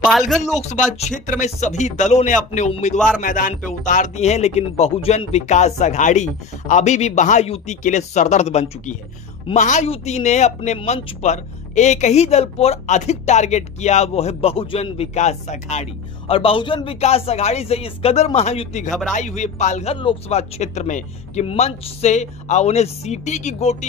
पालघर लोकसभा क्षेत्र में सभी दलों ने अपने उम्मीदवार मैदान पे उतार दिए हैं, लेकिन बहुजन विकास अघाड़ी अभी भी महायुति के लिए सरदर्द बन चुकी है। महायुति ने अपने मंच पर एक ही दल पर अधिक टारगेट किया, वो है बहुजन विकास अघाड़ी और बहुजन विकास अघाड़ी से इस कदर महायुति घबराई हुई पालघर लोकसभा क्षेत्र में कि मंच से उन्हें सीटी की गोटी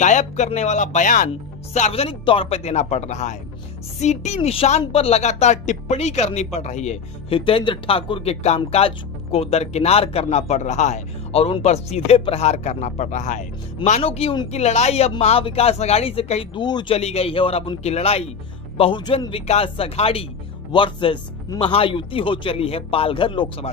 गायब करने वाला बयान सार्वजनिक तौर पर देना पड़ रहा है। सीटी निशान पर लगातार टिप्पणी करनी पड़ रही है। हितेंद्र ठाकुर के कामकाज को दरकिनार करना पड़ रहा है और उन पर सीधे प्रहार करना पड़ रहा है। मानो कि उनकी लड़ाई अब महाविकास अघाड़ी से कहीं दूर चली गई है और अब उनकी लड़ाई बहुजन विकास अघाड़ी वर्सेस महायुति हो चली है पालघर लोकसभा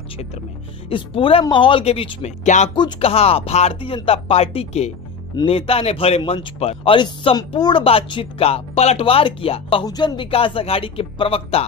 क्षेत्र में। इस पूरे माहौल के बीच में क्या कुछ कहा भारतीय जनता पार्टी के नेता ने भरे मंच पर और इस संपूर्ण बातचीत का पलटवार किया बहुजन विकास अघाड़ी के प्रवक्ता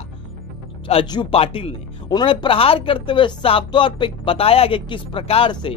अज्जू पाटिल ने। उन्होंने प्रहार करते हुए साफ़ तौर पर बताया कि किस प्रकार से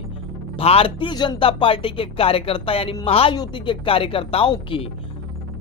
भारतीय जनता पार्टी के कार्यकर्ता यानी महायुति के कार्यकर्ताओं की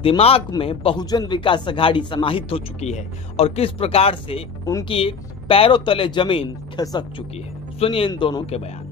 दिमाग में बहुजन विकास अघाड़ी समाहित हो चुकी है और किस प्रकार से उनकी पैरों तले ज़मीन खिसक चुकी है। सुनिए इन दोनों के बयान।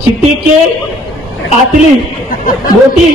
चिट्टीची आतली. मोठी.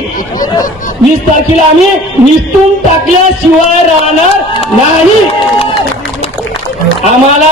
वीस तारखेला आम्ही निसटून टाकल्याशिवाय राहणार नाही. आम्हाला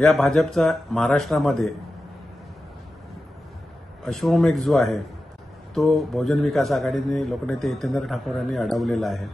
या भाजपचा महाराष्ट्रामध्ये अश्वमेघ जो आहे तो बहुजन विकास आघाडीने लोकनेते हितेंद्र ठाकूर यांनी अडवलेला आहे.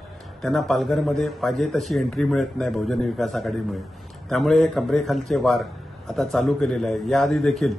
त्यांना पालघरमध्ये पाहिजे तशी एंट्री मिळत नाही बहुजन विकास आघाडीमुळे. त्यामुळे कमरेखालचे वार आता चालू केलेले आहे. याआधी देखील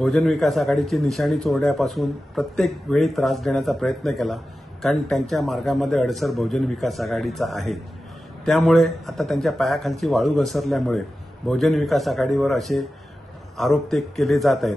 बहुजन विकास आघाडीची निशाणी चोरण्यापासून प्रत्येक वेळी त्रास देण्याचा प्रयत्न केला कारण त्यांच्या मार्गामध्ये अडसर बहुजन विकास आघाडीचा आहे. त्यामुळे आता त्यांच्या पायाखालची वाळू घसरल्यामुळे बहुजन विकास आघाडीवर असे आरोप ते केले जात आहेत.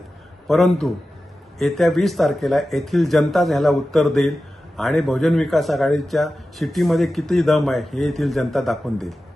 परंतु येत्या वीस तारखेला येथील जनताच ह्याला उत्तर देईल आणि बहुजन विकास आघाडीच्या शिट्टीमध्ये किती दम आहे हे येथील जनता दाखवून देईल.